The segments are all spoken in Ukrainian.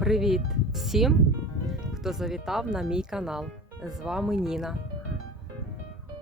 Привіт всім, хто завітав на мій канал. З вами Ніна.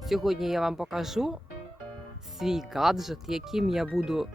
Сьогодні я вам покажу свій гаджет, яким я буду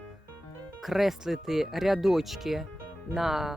креслити рядочки на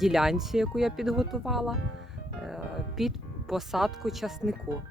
ділянці, яку я підготувала, е, під посадку часнику.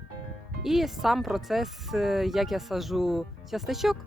І сам процес, е, як я сажу часничок,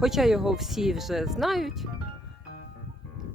хоча його всі вже знають,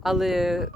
але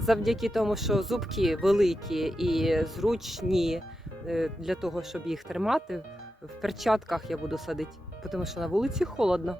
завдяки тому, що зубки великі і зручні е, для того, щоб їх тримати, в перчатках я буду садити, тому що на вулиці холодно.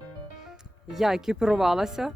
Я екіпірувалася.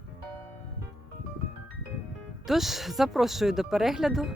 Тож запрошую до перегляду.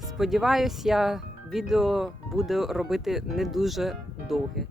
Сподіваюсь, я відео буду робити не дуже довге.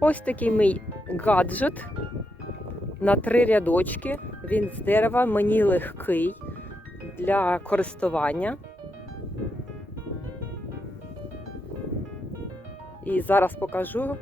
Ось такий мій гаджет на три рядочки. Він з дерева, мені легкий для користування. І зараз покажу,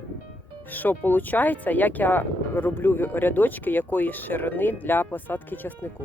що виходить, як я роблю рядочки якої ширини для посадки часнику.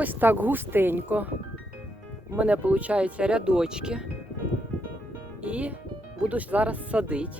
Ось так густенько. У мене виходить рядочки. І буду зараз садити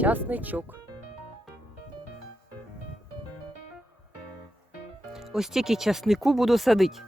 часничок. Ось тільки часнику буду садити.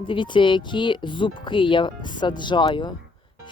Дивіться, які зубки я саджаю,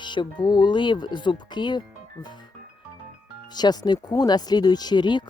щоб були в- зубки в часнику на слідуючий рік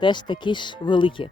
теж такі ж великі.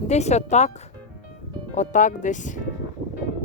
Десь отак, отак десь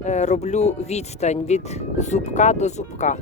е, роблю відстань від зубка до зубка.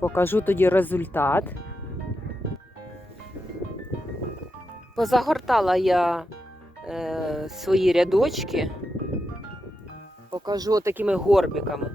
Покажу тоді результат. Позагортала я е, свої рядочки, покажу такими горбиками.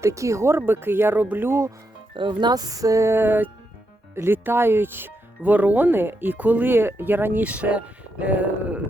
Такі горбики я роблю. е, В нас е, літають ворони, і коли я раніше е,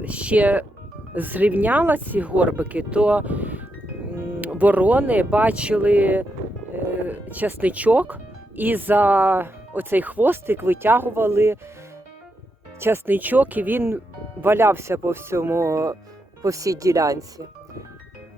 ще зрівняла ці горбики, то ворони бачили е, часничок і за оцей хвостик витягували часничок, і він валявся по всьому, по всій ділянці.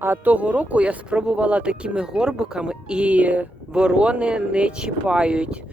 А того року я спробувала такими горбиками, і ворони не чіпають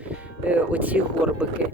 е, оці горбики.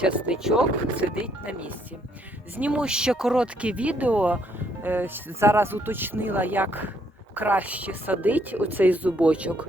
Часничок сидить на місці. Зніму ще коротке відео. е, Зараз уточнила, як краще садить оцей зубочок.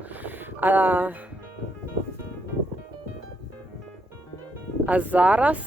А А зараз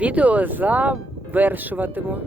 відео завершуватиму.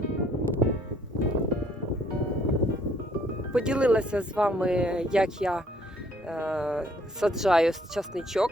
Поділилася з вами, як я е, саджаю часничок.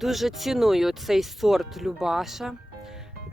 Дуже ціную цей сорт Любаша.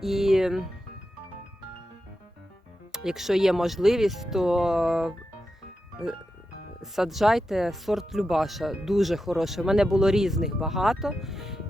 І якщо є можливість, то е, саджайте сорт Любаша. Дуже хороший. У мене було різних багато,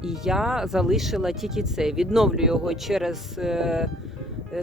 і я залишила тільки цей. Відновлю його через е,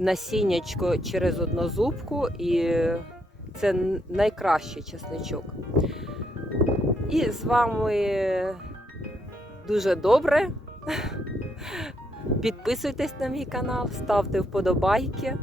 насіннячко, через однозубку, і це найкращий чесничок. І з вами дуже добре. Підписуйтесь на мій канал, ставте вподобайки,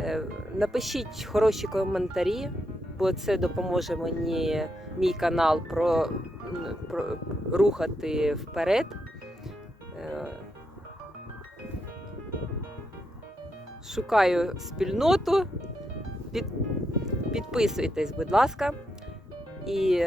Е, напишіть хороші коментарі, бо це допоможе мені мій канал про, про рухати вперед. Е, Шукаю спільноту. Під, підписуйтесь, будь ласка. І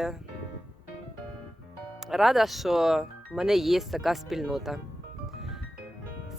рада, що в мене є така спільнота.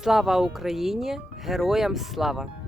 Слава Україні! Героям слава!